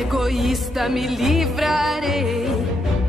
egoísta me livrarei.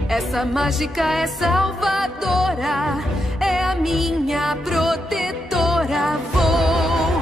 Essa mágica é salvadora, é a minha protetora. Vou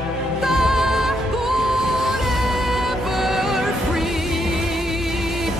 lutar forever free.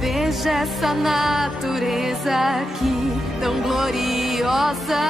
Veja essa natureza aqui, tão gloriosa.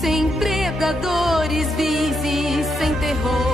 Sem predadores e sem terror.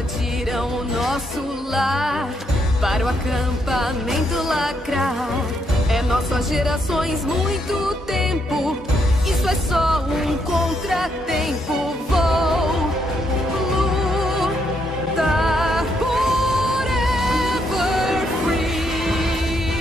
Invadiram o nosso lar para o acampamento lacrar. É nosso gerações, muito tempo. Isso é só um contratempo. Vou lutar forever free.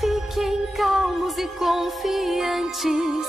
Fiquem calmos e confiantes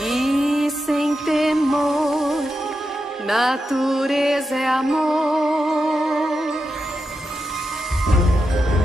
e sem temor. Natureza é amor.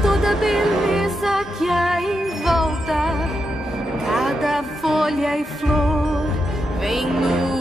Toda beleza que há em volta, cada folha e flor vem no